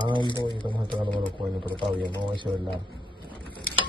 trabajando y estamos entregando los cuernos, pero está bien, no, eso es verdad.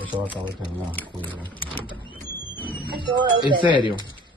Eso va a relajo, cuidado. ¿En serio?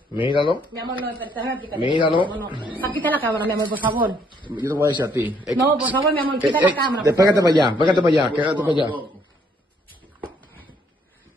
Míralo. Mi amor, no, espérate, explícate. Míralo. No, no. Quita la cámara, mi amor, por favor. Yo te voy a decir a ti. Eh, No, por favor, mi amor, eh, quita eh, la cámara. de- por Pégate para allá, pégate para allá, pégate para allá.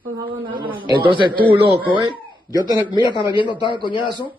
Por favor, no hagan nada. Entonces tú, loco, ¿eh? Yo te, mira, estaba viendo tal coñazo.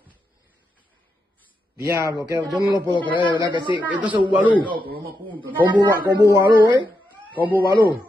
Diablo, que yo no lo puedo creer, de verdad que sí. Entonces, Bubalú, con, Buba, con Bubalú, ¿eh? Con Bubalú.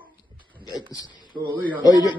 Oye,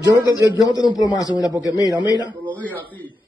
yo, yo, yo, yo no te doy un plomazo, mira, porque mira, mira. Te lo dije a ti.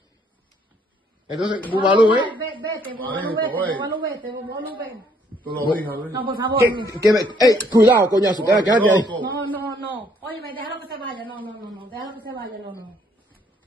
Entonces, Bubalú, ¿eh? Ve- Vete, Adentro, vete. Bobalo, vete, vete. Te lo dije a ti. No, por favor. Que, que, me- ey, cuidado, coñazo, quédate, quédate ahí. No, no, no. Oye, déjalo que se vaya. No, no, no, no. Déjalo que se vaya, no, no.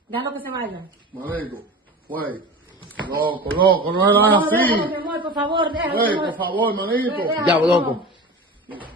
Déjalo que se vaya. Manito, güey. Loco, loco, no era No, así. déjalo, mi amor, por favor, Güey, amor. por favor, manito. Déjalo, Ya, no. loco.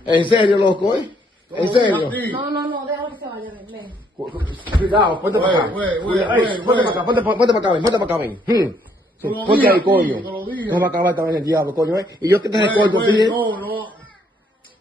En serio, loco, ¿eh? En serio. No, no, no, déjalo que se vaya, ven, ven. Cu- cu- Cuidado, ponte para acá. Ponte para acá, ponte, ponte para acá, ven, ponte para acá, ven. Hmm. Sí, Ponte dije ahí, coño. No va a acabar también el diablo, coño, ¿eh? Y yo que te recuerdo, ¿sí? No, no.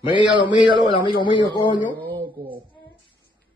Míralo, míralo, el amigo mío, coño. Loco.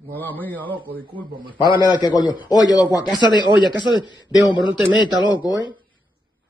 Mala mía, loco, discúlpame. Párame de que coño. Oye, loco, a casa de, oye, a casa de, de hombre no te metas, loco, ¿eh?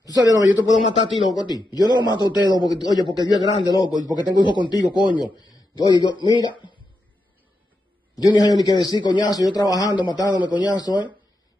Tú sabes, loco, yo te puedo matar a ti, loco, a ti. Yo no lo mato a usted, loco, porque, oye, porque Dios es grande, loco, y porque tengo hijos contigo, coño. Yo, mira. Yo ni hay ni que decir, coñazo, yo trabajando, matándome, coñazo, ¿eh?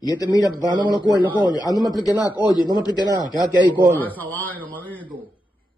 Y este, mira, parándome los cuernos, coño. Ah, no me explique nada, oye, no me explique nada, quédate ahí, coño. Esa vaina, manito.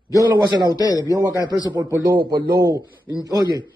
Yo no lo voy a hacer a ustedes, yo no voy a caer preso por, por lo, por lo, oye,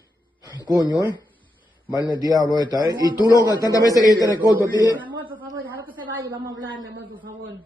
coño, ¿eh? Mal el diablo esta, ¿eh? Y tú, loco, tantas veces que yo te recorto a ti. Mi amor, por favor, déjalo que se vaya y vamos a hablar, mi amor, por favor.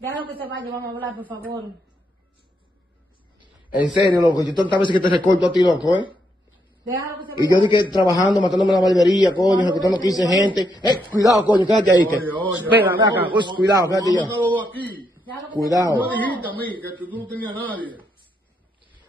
Déjalo que se vaya y vamos a hablar, por favor. En serio, loco, yo tantas veces que te recorto a ti, loco, ¿eh? Déjalo que se vaya. Y yo dije trabajándome, matándome la barbería, coño, recortando 15 gente. Eh, cuidado, coño, quédate ahí, que. Venga, oye, ven acá, pues, no- cuidado, no quédate ya. Cuidado. No dijiste a mí que tú no tenías nadie.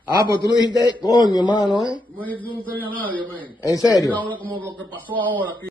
Ah, pues tú lo dijiste, coño, hermano, ¿eh? No, yo no tenía nadie, man. ¿En serio? Mira ahora como lo que pasó ahora aquí.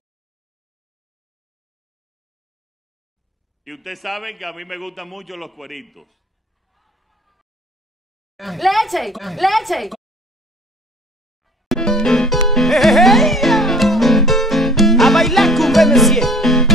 Y ustedes saben que a mí me gustan mucho los cueritos. Leche, leche. Hey, hey, hey. A bailar con BM100.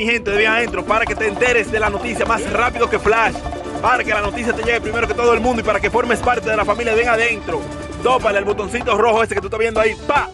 Mi gente de bien adentro? Para que te enteres de la noticia más rápido que Flash. Para que la noticia te llegue primero que todo el mundo y para que formes parte de la familia de bien adentro. Tópale el botoncito rojo ese que tú estás viendo ahí. ¡Pa!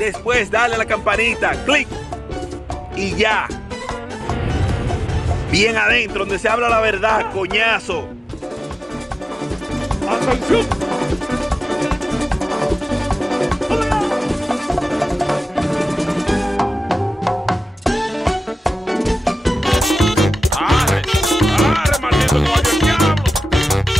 Después dale a la campanita. ¡Clic! Y ya. Bien adentro, donde se habla la verdad, coñazo.